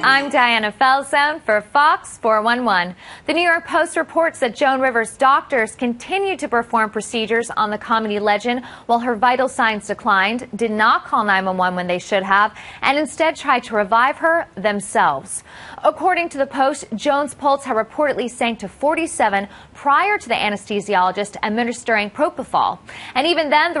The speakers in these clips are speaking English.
I'm Diana Falzone for Fox 411. The New York Post reports that Joan Rivers' doctors continued to perform procedures on the comedy legend while her vital signs declined, did not call 911 when they should have, and instead tried to revive her themselves. According to the Post, Joan's pulse had reportedly sank to 47 prior to the anesthesiologist administering propofol. And even then, the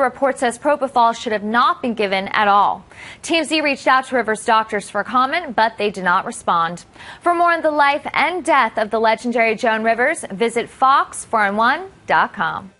report says propofol should have not been given at all. TMZ reached out to Rivers' doctors for comment, but they did not respond. For more on the life and death of the legendary Joan Rivers, visit fox411.com.